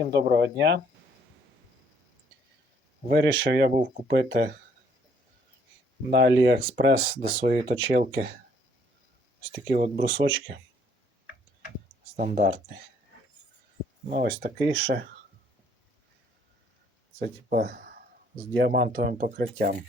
Всім доброго дня. Вирішив я був купити на AliExpress до своєї точилки ось такі от брусочки стандартні. Ну, ось такий ще. Це типа з діамантовим покриттям.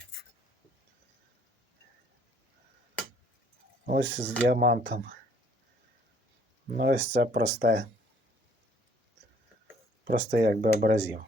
Ось з діамантом. Ну, ось це просте. Просто якби абразив.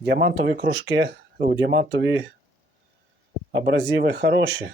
Діамантові кружки, о, діамантові абразиви хороші.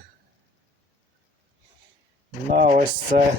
Ну, а ось це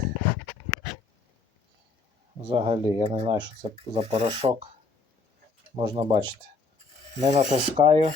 взагалі, я не знаю, що це за порошок. Можна бачити. Не натискаю.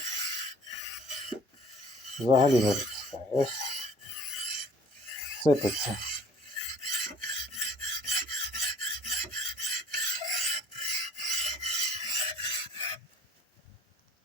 Взагалі не натискаю. Ось сипеться.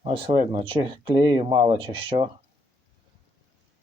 Ось видно, чи клею мало, чи що.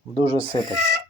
Дуже сипеться.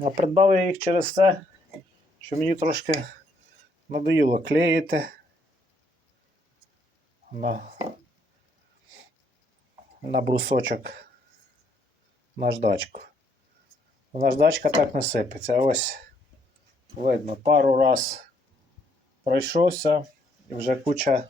А придбав я їх через це, що мені трошки надоїло клеїти на, на брусочок наждачку. Наждачка так не сипеться. Ось видно, пару раз пройшовся і вже куча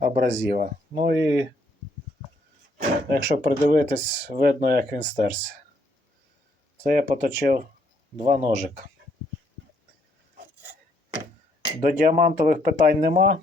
абразива. Ну і якщо придивитись, видно, як він стерся. Це я поточив два ножика. До діамантових питань нема.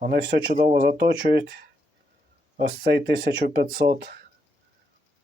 Вони все чудово заточують. Ось цей 1500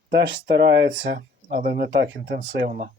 теж стирається, але не так інтенсивно.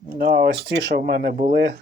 Ну, а ось ті, що в мене були.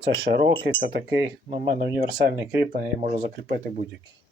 Це широкий, це такий. Ну, в мене універсальне кріплення, я можу закріпити будь-який.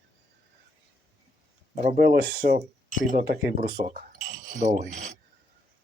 Робилось все під отакий брусок довгий.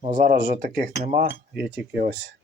Ну, зараз вже таких нема, є тільки ось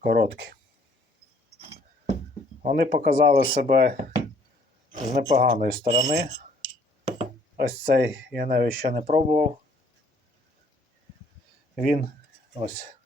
короткі. Вони показали себе з непоганої сторони. Ось цей я навіть ще не пробував. Він ось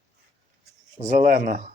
зелена.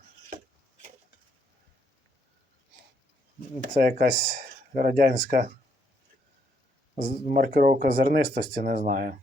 Це якась радянська маркировка зернистості, не знаю.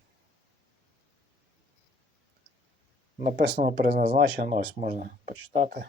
Написано призначено, ось можна почитати.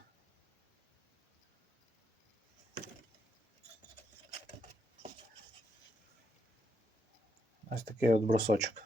Ось такий от брусочок.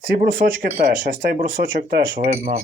Ці брусочки теж. Ось цей брусочок теж видно.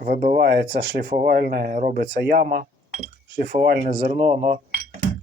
Вибивається шліфувальне, робиться яма, шліфувальне зерно. Но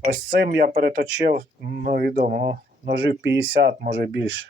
ось цим я переточив, ну відомо, ну, ножів 50, може більше.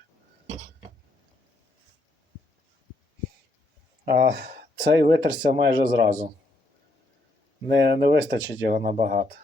А цей витерся майже зразу. Не, не вистачить його набагато.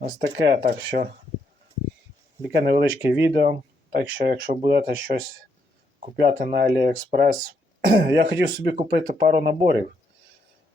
Ось таке, так що таке невеличке відео. Так що, якщо будете щось купляти на AliExpress, я хотів собі купити пару наборів.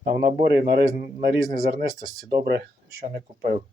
А в наборі на, різ... на різні зернистості добре, що не купив.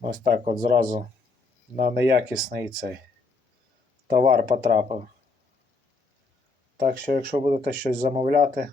Ось так от зразу на неякісний цей товар потрапив. Так що, якщо будете щось замовляти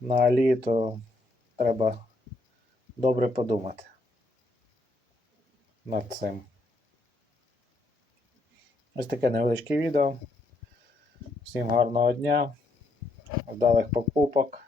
на Алі, то треба добре подумати над цим. Ось таке невеличке відео. Всім гарного дня, вдалих покупок.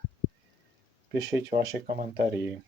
Пишіть ваші коментарі.